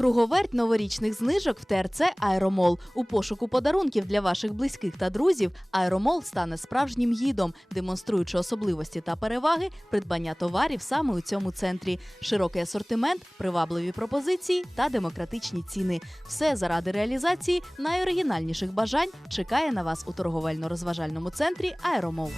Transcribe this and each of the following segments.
Круговерть новорічних знижок в ТРЦ Аеромол. У пошуку подарунків для ваших близьких та друзів Аеромол стане справжнім гідом, демонструючи особливості та переваги придбання товарів саме у цьому центрі. Широкий асортимент, привабливі пропозиції та демократичні ціни. Все заради реалізації найоригінальніших бажань чекає на вас у торговельно-розважальному центрі Аеромол.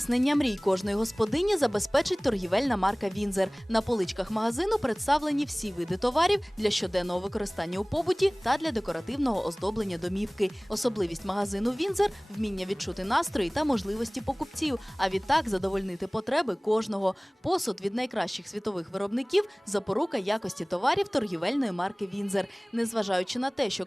Здійснення мрій кожної господині забезпечить торгівельна марка Вінзер. На поличках магазину представлені всі види товарів для щоденного використання у побуті та для декоративного оздоблення домівки. Особливість магазину Вінзер вміння відчути настрої та можливості покупців, а відтак задовольнити потреби кожного. Посуд від найкращих світових виробників запорука якості товарів торгівельної марки Вінзер. Незважаючи на те, що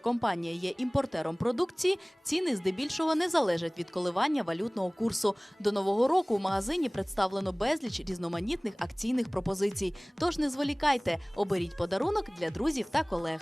компанія є імпортером продукції, ціни здебільшого не залежать від коливання валютного курсу. До нового року в магазині представлено безліч різноманітних акційних пропозицій. Тож не зволікайте, оберіть подарунок для друзів та колег.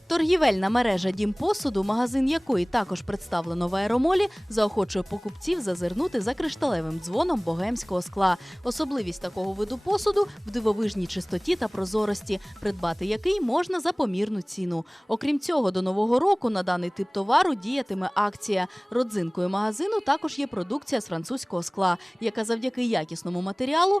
Торгівельна мережа Дім посуду, магазин якої також представлено в аеромолі, заохочує покупців зазирнути за кришталевим дзвоном богемського скла. Особливість такого виду посуду в дивовижній чистоті та прозорості, придбати який можна за помірну ціну. Окрім цього, до нового року на даний тип товару діятиме акція. Родзинкою магазину також є продукція з французького скла, яка завдяки якісному матеріалу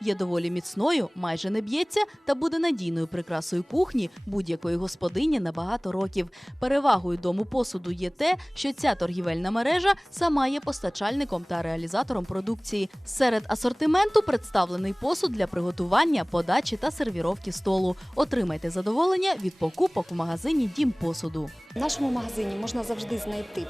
є доволі міцною, майже не б'ється та буде надійною прикрасою кухні будь-якої господині на багато років. Перевагою дому посуду є те, що ця торгівельна мережа сама є постачальником та реалізатором продукції. Серед асортименту представлений посуд для приготування, подачі та сервіровки столу. Отримайте задоволення від покупок в магазині Дім посуду. В нашому магазині можна завжди знайти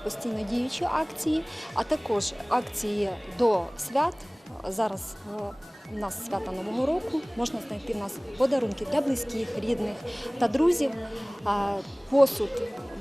постійно діючі акції, а також акції до свят. Зараз у нас свята Нового року. Можна знайти в нас подарунки для близьких, рідних та друзів, посуд,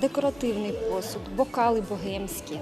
декоративний посуд, бокали богемські,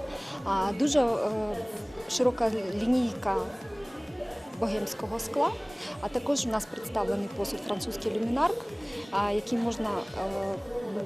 дуже широка лінійка богемського скла. А також у нас представлений посуд французький люмінарк, який можна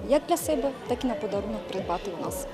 як для себе, так і на подарунок придбати у нас.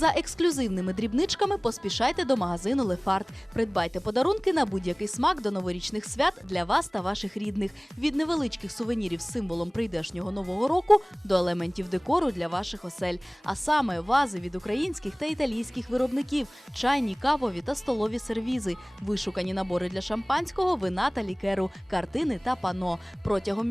За ексклюзивними дрібничками поспішайте до магазину Лефарт. Придбайте подарунки на будь-який смак до новорічних свят для вас та ваших рідних. Від невеличких сувенірів з символом прийдешнього нового року до елементів декору для ваших осель. А саме вази від українських та італійських виробників, чайні, кавові та столові сервізи, вишукані набори для шампанського, вина та лікеру, картини та пано. Протягом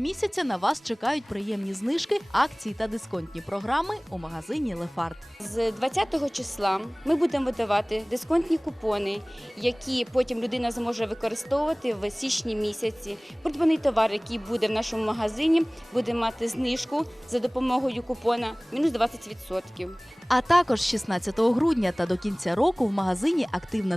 місяця на вас чекають приємні знижки, акції та дисконтні програми у магазині Лефарт. З 20 числа ми будемо видавати дисконтні купони, які потім людина зможе використовувати в січні місяці. Придбаний товар, який буде в нашому магазині, буде мати знижку за допомогою купона мінус 20%. А також 16 грудня та до кінця року в магазині активна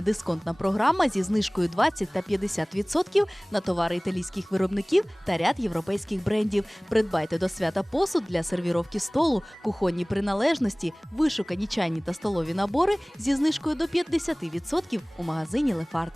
дисконтна програма зі знижкою 20 та 50% на товари італійських виробників та ряд європейських брендів. Придбайте до свята посуд для сервіровки столу, кухонні приналежності, вишукані чайні та столові набори зі знижкою до 50% у магазині Лефарт.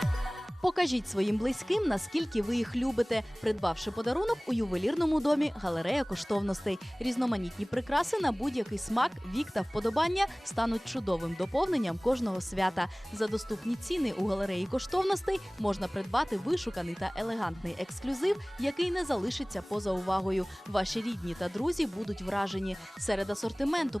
Покажіть своїм близьким, наскільки ви їх любите, придбавши подарунок у ювелірному домі галерея коштовностей. Різноманітні прикраси на будь-який смак, вік та вподобання стануть чудовим доповненням кожного свята. За доступні ціни у галереї коштовностей можна придбати вишуканий та елегантний ексклюзив, який не залишиться поза увагою. Ваші рідні та друзі будуть вражені. Серед асортименту,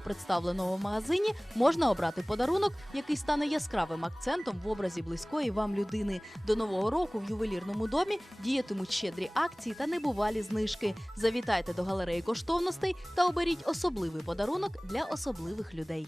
представленого в магазині, можна обрати подарунок, який стане яскравим акцентом в образі близької вам людини. До нового року в ювелірному домі діятимуть щедрі акції та небувалі знижки. Завітайте до галереї коштовностей та оберіть особливий подарунок для особливих людей.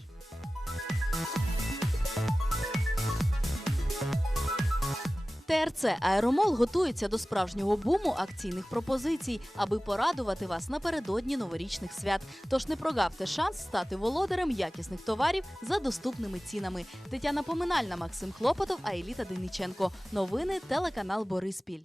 ТРЦ Аеромол готується до справжнього буму акційних пропозицій, аби порадувати вас напередодні новорічних свят. Тож не прогавте шанс стати володарем якісних товарів за доступними цінами. Тетяна Поминальна, Максим Хлопотов, Аеліта Дениченко. Новини телеканал Бориспіль.